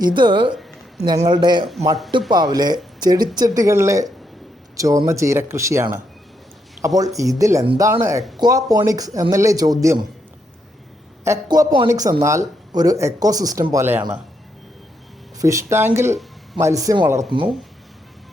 ഇത് ഞങ്ങളുടെ മട്ടുപ്പാവിലെ ചെടിച്ചട്ടികളിലെ ചുവന്ന ചീര കൃഷിയാണ് അപ്പോൾ ഇതിലെന്താണ് എക്വാപോണിക്സ് എന്നല്ലേ ചോദ്യം? എക്വാപോണിക്സ് എന്നാൽ ഒരു എക്കോ സിസ്റ്റം പോലെയാണ് ഫിഷ് ടാങ്കിൽ മത്സ്യം വളർത്തുന്നു.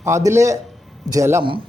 അതിലെ ജലം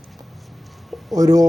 ഒരു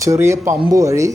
ചെറിയ പമ്പ് വഴി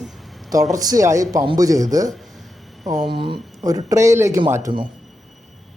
തുടർച്ചയായി പമ്പ് ചെയ്ത് ഒരു ട്രേയിലേക്ക് മാറ്റുന്നു.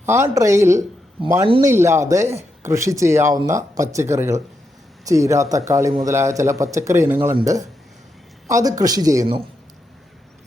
ആ ട്രേയിൽ മണ്ണില്ലാതെ കൃഷി ചെയ്യാവുന്ന പച്ചക്കറികൾ ചീര തക്കാളി മുതലായ ചില പച്ചക്കറി ഇനങ്ങളുണ്ട്. അത് കൃഷി ചെയ്യുന്നു.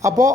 അപ്പോൾ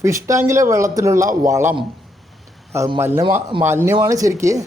ഫിഷ് ടാങ്കിലെ വെള്ളത്തിലുള്ള വളം അത് മലിനമാ മാലിന്യമാണ് ശരിക്ക്.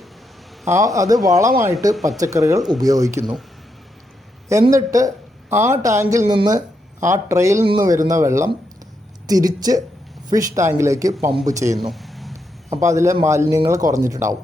ആ അത് വളമായിട്ട് പച്ചക്കറികൾ ഉപയോഗിക്കുന്നു. എന്നിട്ട് ആ ടാങ്കിൽ നിന്ന് ആ ട്രെയിൽ നിന്ന് വരുന്ന വെള്ളം തിരിച്ച് ഫിഷ് ടാങ്കിലേക്ക് പമ്പ് ചെയ്യുന്നു. അപ്പോൾ അതിലെ മാലിന്യങ്ങൾ കുറഞ്ഞിട്ടുണ്ടാവും.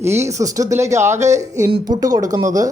ഈ സിസ്റ്റത്തിലേക്ക് ആകെ ഇൻപുട്ട് കൊടുക്കുന്നത്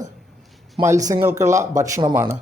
മത്സ്യങ്ങൾക്കുള്ള ഭക്ഷണമാണ്.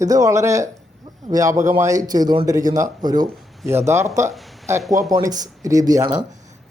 ഇത് വളരെ വ്യാപകമായി ചെയ്തുകൊണ്ടിരിക്കുന്ന ഒരു യഥാർത്ഥ അക്വാപോണിക്സ് രീതിയാണ്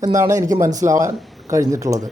എന്നാണ് എനിക്ക് മനസ്സിലാവാൻ കഴിഞ്ഞിട്ടുള്ളത്.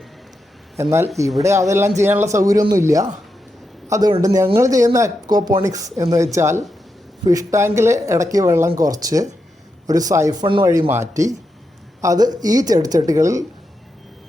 എന്നാൽ ഇവിടെ അതെല്ലാം ചെയ്യാനുള്ള സൗകര്യമൊന്നുമില്ല. അതുകൊണ്ട് ഞങ്ങൾ ചെയ്യുന്ന അക്വാപോണിക്സ് എന്ന് വെച്ചാൽ ഫിഷ് ടാങ്കിൽ ഇടയ്ക്ക് വെള്ളം കുറച്ച് ഒരു സൈഫൺ വഴി മാറ്റി അത് ഈ ചെടിച്ചട്ടികളിൽ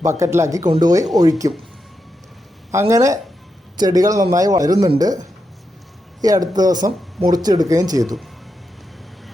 ബക്കറ്റിലാക്കി കൊണ്ടുപോയി ഒഴിക്കും. അങ്ങനെ ചെടികൾ നന്നായി വളരുന്നുണ്ട്. ഈ അടുത്ത ദിവസം മുറിച്ചെടുക്കുകയും ചെയ്തു.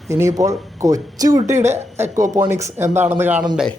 ഇനിയിപ്പോൾ കൊച്ചുകുട്ടിയുടെ എക്കോപോണിക്സ് എന്താണെന്ന് കാണണ്ടേ?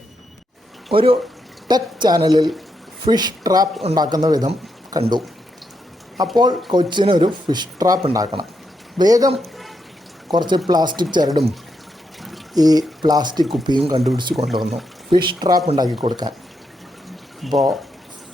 ഒരു ടെക് ചാനലിൽ ഫിഷ് ട്രാപ്പ് ഉണ്ടാക്കുന്ന വിധം കണ്ടു. അപ്പോൾ കൊച്ചിനൊരു ഫിഷ് ട്രാപ്പ് ഉണ്ടാക്കണം. വേഗം കുറച്ച് പ്ലാസ്റ്റിക് ചരടും ഈ പ്ലാസ്റ്റിക് കുപ്പിയും കണ്ടുപിടിച്ച് കൊണ്ടുവന്നു. ഫിഷ് ട്രാപ്പ് ഉണ്ടാക്കി കൊടുക്കാൻ. അപ്പോൾ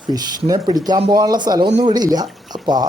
ഫിഷിനെ പിടിക്കാൻ പോകാനുള്ള സ്ഥലമൊന്നും ഇവിടെ ഇല്ല. അപ്പോൾ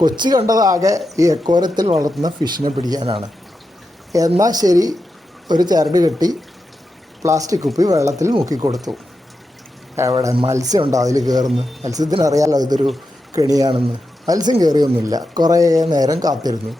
കൊച്ചി കണ്ടതാകെ ഈ എക്കോരത്തിൽ വളർത്തുന്ന ഫിഷിനെ പിടിക്കാനാണ്. എന്നാൽ ശരി ഒരു ചരട് കെട്ടി പ്ലാസ്റ്റിക് കുപ്പി വെള്ളത്തിൽ മുക്കിക്കൊടുത്തു എവിടെ മത്സ്യം ഉണ്ടോ അതിൽ കയറുന്നു മത്സ്യത്തിന് അറിയാലോ ഇതൊരു കെണിയാണെന്ന്. മത്സ്യം കയറിയൊന്നുമില്ല കുറേ നേരം കാത്തിരുന്നു.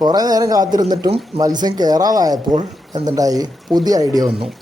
കുറേ നേരം കാത്തിരുന്നിട്ടും മത്സ്യം കയറാതായപ്പോൾ എന്തുണ്ടായി? പുതിയ ഐഡിയ വന്നു.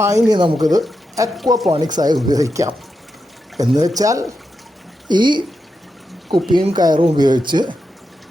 ആ ഇനി നമുക്കിത് അക്വാപോണിക്സ് ആയി ഉപയോഗിക്കാം. എന്ന് വെച്ചാൽ ഈ കുപ്പിയും കയറും ഉപയോഗിച്ച്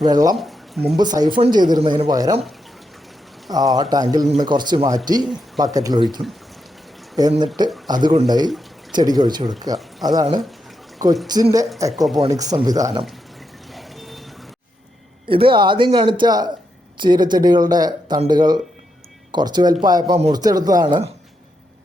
വെള്ളം മുമ്പ് സൈഫൺ ചെയ്തിരുന്നതിന് പകരം ആ ടാങ്കിൽ നിന്ന് കുറച്ച് മാറ്റി ബക്കറ്റിലൊഴിക്കും എന്നിട്ട് അതുകൊണ്ടായി ചെടിക്ക് ഒഴിച്ചു കൊടുക്കുക. അതാണ് കൊച്ചിന്റെ എക്കോപോണിക്സ് സംവിധാനം. ഇത് ആദ്യം കാണിച്ച ചീരച്ചെടികളുടെ തണ്ടുകൾ കുറച്ച് വലുപ്പമായപ്പോൾ മുറിച്ചെടുത്തതാണ്.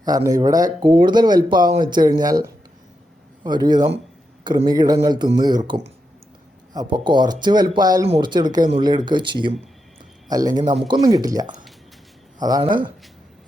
കാരണം ഇവിടെ കൂടുതൽ വലുപ്പമാകും വെച്ച് കഴിഞ്ഞാൽ ഒരുവിധം കൃമികീടങ്ങൾ തിന്ന് തീർക്കും. അപ്പോൾ കുറച്ച് വലുപ്പമായാൽ മുറിച്ചെടുക്കുകയോ നുള്ളിയെടുക്കുകയോ ചെയ്യും. അല്ലെങ്കിൽ നമുക്കൊന്നും കിട്ടില്ല. അതാണ്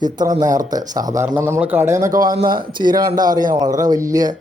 ഇത്ര നേരത്തെ. സാധാരണ നമ്മൾ കടയിൽ നിന്നൊക്കെ വാങ്ങുന്ന ചീര കണ്ടാൽ അറിയാം വളരെ വലിയ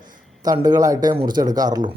തണ്ടുകളായിട്ടേ മുറിച്ചെടുക്കാറുള്ളൂ.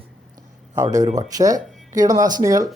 അവിടെ ഒരു പക്ഷേ കീടനാശിനികൾ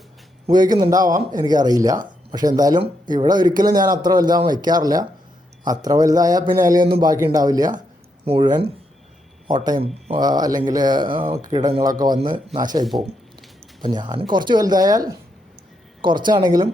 ഉപയോഗിക്കുന്നുണ്ടാവാം എനിക്കറിയില്ല. പക്ഷേ എന്തായാലും ഇവിടെ ഒരിക്കലും ഞാൻ അത്ര വലുതാവാൻ വയ്ക്കാറില്ല. അത്ര വലുതായാൽ പിന്നെ അതിലൊന്നും ബാക്കി ഉണ്ടാവില്ല. മുഴുവൻ ഓട്ടയും അല്ലെങ്കിൽ കീടങ്ങളൊക്കെ വന്ന് നാശമായി പോകും അപ്പം ഞാൻ കുറച്ച് വലുതായാൽ കുറച്ചാണെങ്കിലും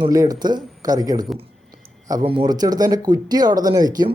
നുള്ളിയെടുത്ത് കറിക്കെടുക്കും. അപ്പോൾ മുറിച്ചെടുത്തതിന്റെ കുറ്റി അവിടെ തന്നെ വയ്ക്കും.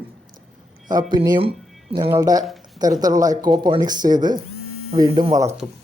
പിന്നെയും ഞങ്ങളുടെ തരത്തിലുള്ള എക്കോപോണിക്സ് ചെയ്ത് വീണ്ടും വളർത്തും.